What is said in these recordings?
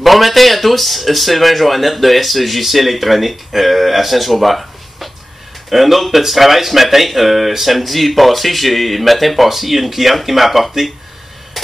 Bon matin à tous, Sylvain Joannette de SJC Électronique euh, à Saint-Sauveur. Un autre petit travail ce matin, euh, samedi passé, j'ai matin passé, il y a une cliente qui m'a apporté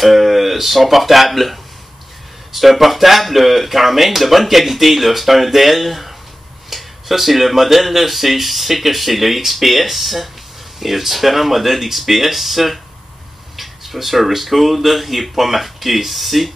euh, son portable. C'est un portable quand même de bonne qualité, c'est un Dell. Ça c'est le modèle, c'est que c'est le XPS. Il y a différents modèles XPS. C'est pas Service Code, il n'est pas marqué ici.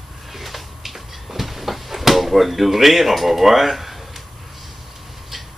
On va l'ouvrir, on va voir.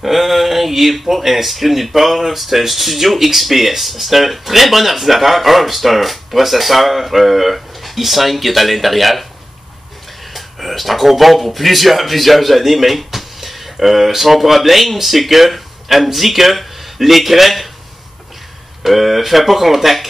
Euh, il n'est pas inscrit nulle part. C'est un Studio XPS. C'est un très bon ordinateur. Un, c'est un processeur euh, i5 qui est à l'intérieur. Euh, c'est encore bon pour plusieurs, plusieurs années même. son problème, c'est que elle me dit que l'écran ne fait pas contact.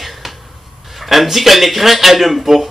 Elle me dit que l'écran allume pas.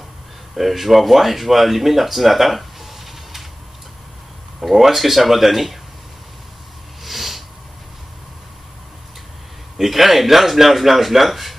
je vais voir, je vais allumer l'ordinateur. On va voir ce que ça va donner? L'écran est blanche, blanche, blanche, blanche.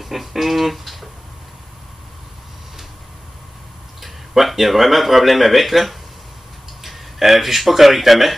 ouais, il y a vraiment un problème avec, là. Elle affiche pas correctement.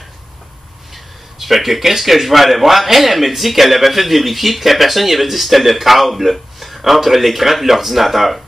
Ça fait que qu'est-ce que je vais aller voir? Elle, elle me dit qu'elle avait fait vérifier que la personne y avait dit que c'était le câble entre l'écran et l'ordinateur.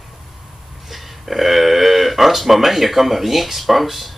Euh, en ce moment, il n'y a comme rien qui se passe.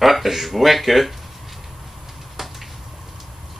Ah, je vois que...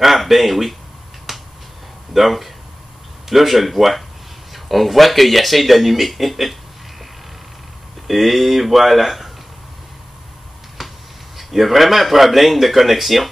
Ah, ben oui. Donc, là, je le vois. On voit qu'il essaye d'allumer. Et voilà. Il y a vraiment un problème de connexion.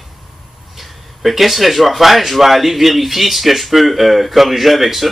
Qu'est-ce que je vais faire? Je vais aller vérifier ce que je peux euh, corriger avec ça.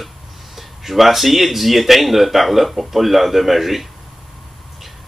Je vais essayer d'y éteindre par là pour pas l'endommager.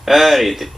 Arrêtez.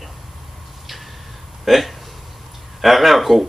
Hein? Arrêt en cours.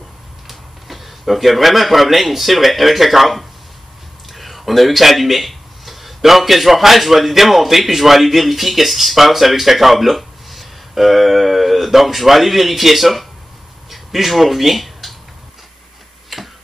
Donc, il y a vraiment un problème, c'est vrai, avec le câble. On a vu que ça allumait. Donc, ce que je vais faire, je vais aller démonter, puis je vais aller vérifier qu'est-ce qui se passe avec ce câble-là. Euh, donc, je vais aller vérifier ça. Puis, je vous reviens.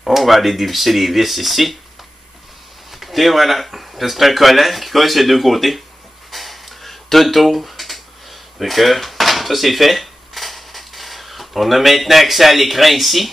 On va aller dévisser les vis ici. Et voilà. C'est un collant qui colle sur les deux côtés. Tout autour. Donc, ça c'est fait. On a maintenant accès à l'écran ici.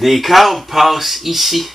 Les câbles passent ici.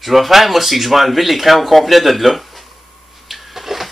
Je vais faire, moi, c'est que je vais enlever l'écran au complet de là.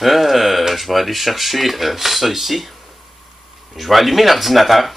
Euh, je vais aller chercher euh, ça ici. Je vais allumer l'ordinateur.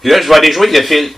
Puis là, je vais aller jouer avec le fil.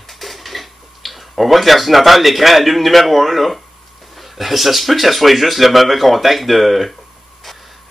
On voit que l'ordinateur, l'écran allume numéro 1, là. Ça se peut que ça soit juste le mauvais contact de...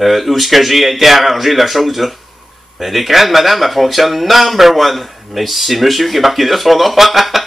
Euh, où ce que j'ai été arrangé la chose, là. Mais l'écran de madame, elle fonctionne number one. Mais c'est monsieur qui est marqué là, son nom.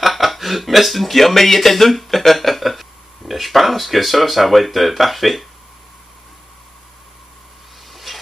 mais c'est une qui mais il était deux. mais je pense que ça, ça va être euh, parfait.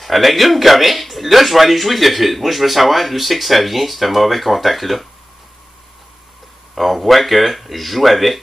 À l'allume correct, là, je vais aller jouer le fil. Moi, je veux savoir d'où c'est que ça vient, ce mauvais contact-là on voit que je joue avec.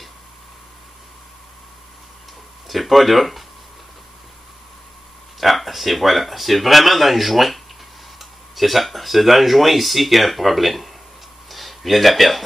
C'est pas là. Ah, c'est voilà. C'est vraiment dans le joint. C'est ça. C'est dans le joint ici qu'il y a un problème. Je viens de la perdre.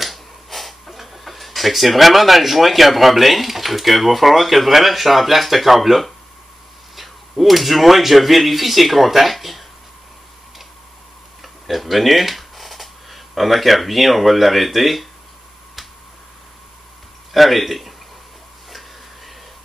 Fait que c'est vraiment dans le joint qu'il y a un problème. Fait que va falloir que vraiment je remplace ce câble-là. Ou du moins que je vérifie ses contacts. Elle est venue. Pendant qu'elle revient, on va l'arrêter. Arrêtez.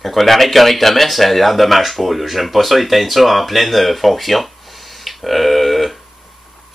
Quand on l'arrête correctement, ça l'endommage pas. J'aime pas ça, éteindre ça en pleine euh, fonction. Euh,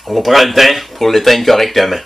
on prend le temps pour l'éteindre correctement.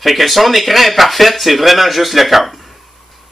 Fait que son écran est parfait, c'est vraiment juste le câble.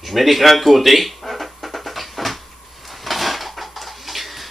Je mets l'écran de côté.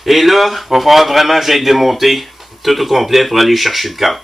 Et là, il va falloir vraiment que j'aille démonter tout au complet pour aller chercher le câble.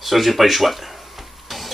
Ça, j'ai pas le choix.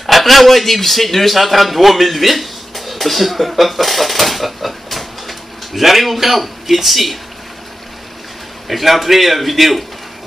Après avoir dévissé 233 000 vitres, J'arrive au câble qui est ici. Avec l'entrée euh, vidéo.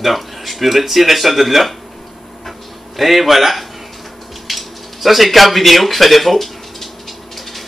Donc, je peux retirer ça de là. Et voilà. Ça, c'est le câble vidéo qui fait défaut.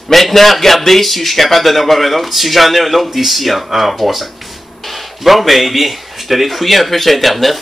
Maintenant, regardez si je suis capable d'en avoir un autre. Si j'en ai un autre ici en, en passant. Bon, ben, bien, je te l'ai fouillé un peu sur Internet.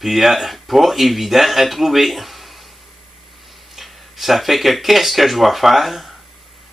Puis, euh, pas évident à trouver. Ça fait que qu'est-ce que je vais faire?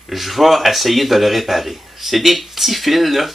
je vais essayer de le réparer. C'est des petits fils, là.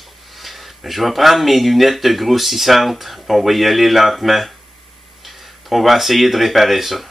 Je vais prendre mes lunettes grossissantes, puis on va y aller lentement. On va essayer de réparer ça.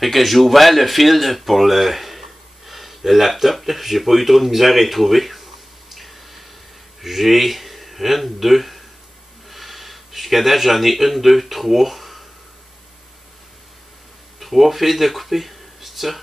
Fait que j'ai ouvert le fil pour le, le laptop. J'ai pas eu trop de misère à y trouver. J'ai une, deux. Jusqu'à date, j'en ai une, deux, trois. Trois fils de couper, c'est ça?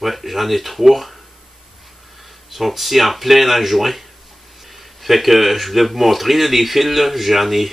Ouais, j'en ai trois. Ils sont ici en plein dans le joint. Fait que je voulais vous montrer les fils. J'en ai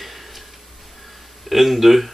une, deux,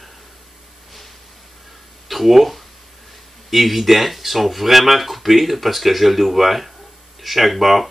trois évidents qui sont vraiment coupés parce que je l'ai ouvert. Chaque bord.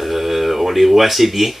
Euh, on les voit assez bien.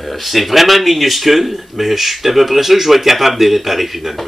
Euh, c'est vraiment minuscule, mais je suis à peu près sûr que je vais être capable de les réparer finalement.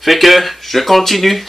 Fait que je continue.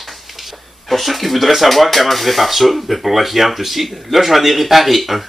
Pour ceux qui voudraient savoir comment je répare ça, mais pour la cliente aussi, là j'en ai réparé un.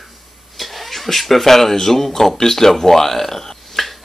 Je sais pas si je peux faire un zoom qu'on puisse le voir.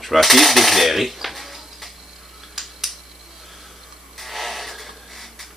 Je vais essayer de l'éclairer.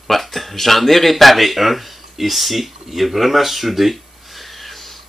Ouais, j'en ai réparé un ici. Il est vraiment soudé.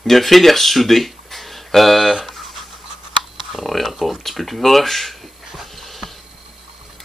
Le fil est ressoudé. Euh, on va encore un petit peu plus proche.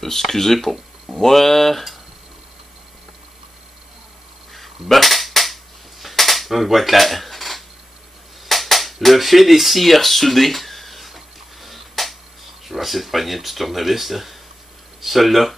Excusez pour moi. Bon. On le voit clair. Le fil ici est ressoudé. Je vais essayer de pogner un petit tournevis. Celui-là.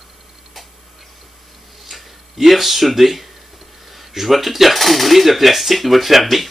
Il est ressoudé. Je vais tout les recouvrir de plastique. Il va être fermé.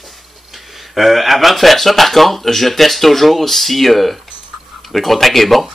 Euh, avant de faire ça, par contre, je teste toujours si euh, le contact est bon.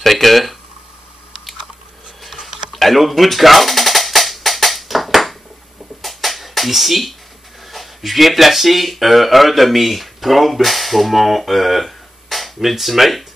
Fait que, à l'autre bout du câble, ici, je viens placer euh, un de mes probes pour mon multimètre.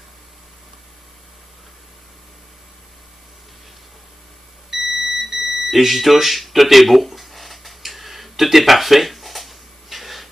Et j'y touche, tout est beau. Tout est parfait.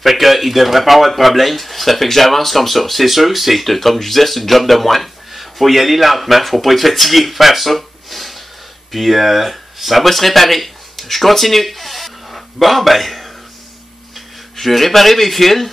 Fait qu'il ne devrait pas avoir de problème. Ça fait que j'avance comme ça. C'est sûr, c'est comme je disais, c'est une job de moine. faut y aller lentement. faut pas être fatigué pour faire ça. Puis euh, ça va se réparer. Je continue. Bon ben, je vais réparer mes fils.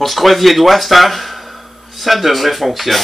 On se croise les doigts, ça. Ça devrait fonctionner.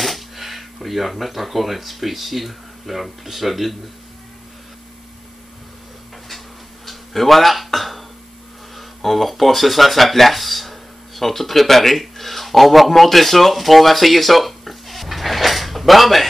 Je vais y en remettre encore un petit peu ici, là, plus solide. Et voilà. On va repasser ça à sa place. Ils sont tous préparés. On va remonter ça, on va essayer ça. Bon, ben.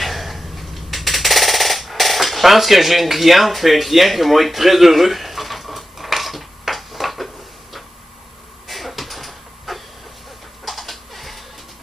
Je pense que j'ai une cliente un client qui vont être très heureux.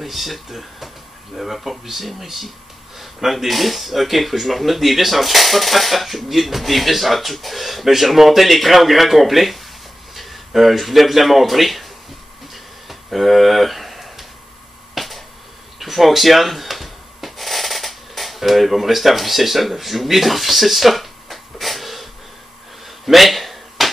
Ah, ici, euh, je l'avais pas revisé, moi, ici. Manque des vis. Ok, faut que je me remette des vis en dessous. j'ai oublié des vis en dessous. Mais j'ai remonté l'écran au grand complet. Euh, je voulais vous la montrer. Euh, tout fonctionne. Euh, il va me rester à revisser ça. J'ai oublié de revisser ça. Mais,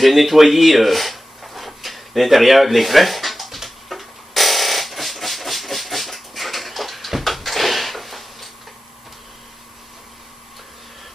j'ai nettoyé l'intérieur de l'écran.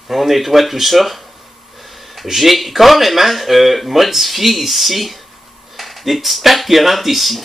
On nettoie tout ça. J'ai carrément euh, modifié ici des petites pattes qui rentrent ici.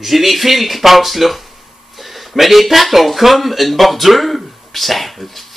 J'ai des fils qui passent là. Mais les pattes ont comme une bordure, puis ça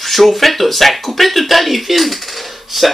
chauffait, ça coupait tout le temps les fils. Ça,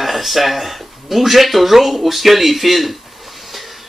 bougeait toujours où ce a les fils.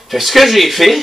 Fait ce que j'ai fait,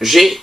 j'ai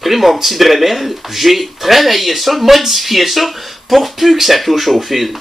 pris mon petit Dremel, j'ai travaillé ça, modifié ça pour plus que ça touche au fil.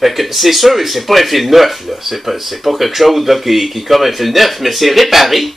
Fait que c'est sûr, c'est pas un fil neuf, là. C'est pas, pas quelque chose qui, est comme un fil neuf, mais c'est réparé.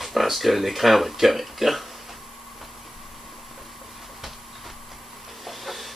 Je pense que l'écran va être correct. Hein.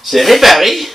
C'est réparé.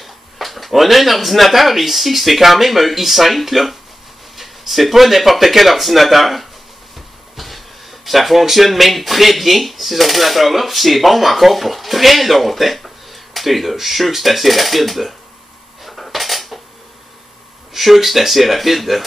On a un ordinateur ici, c'est quand même un i5, là. C'est pas n'importe quel ordinateur. Ça fonctionne même très bien, ces ordinateurs-là. C'est bon encore pour très longtemps. Écoutez, là, je suis sûr que c'est assez rapide. Je suis sûr que c'est assez rapide.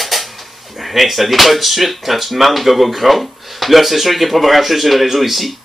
Ben, ça dépend tout de suite quand tu demandes Google Chrome. Là, c'est sûr qu'il n'est pas branché sur le réseau ici.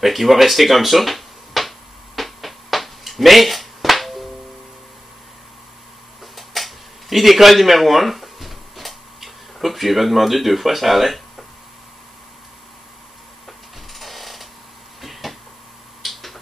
Fait qu'il va rester comme ça. Mais, Et d'école numéro 1. Oups, j'avais demandé deux fois, ça allait.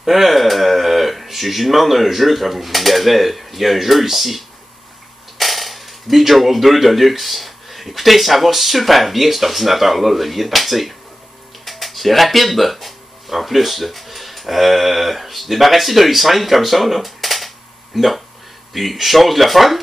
Euh, j'ai demandé un jeu comme il y avait. Il y a un jeu ici. World 2 Deluxe. Écoutez, ça va super bien cet ordinateur-là. il vient de partir. C'est rapide, en plus. Euh, se débarrasser d'un i5 comme ça, là. Non. Puis, chose de fun.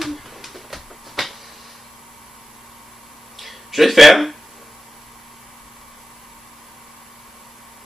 Je vais le faire.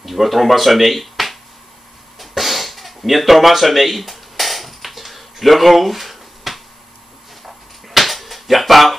Il va tomber en sommeil. Il vient de tomber en sommeil. Je le rouvre. Il repart.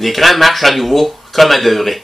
L'écran marche à nouveau comme à devrait.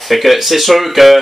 Fait que c'est sûr que,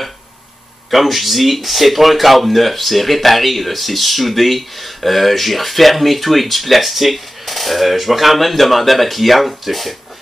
comme je dis, c'est pas un câble neuf, c'est réparé, c'est soudé. Euh, j'ai refermé tout avec du plastique. Euh, je vais quand même demander à ma cliente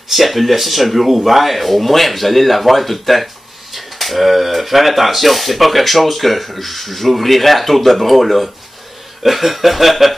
si elle peut le laisser sur un bureau ouvert, au moins vous allez l'avoir tout le temps. Euh, faire attention, c'est pas quelque chose que j'ouvrirai à tour de bras, là.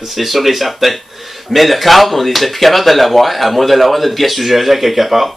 c'est sûr et certain. Mais le câble, on n'était plus capable de l'avoir, à moins de l'avoir dans une pièce usagée quelque part.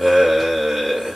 Euh,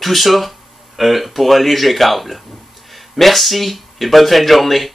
tout ça euh, pour un léger câble. Merci et bonne fin de journée.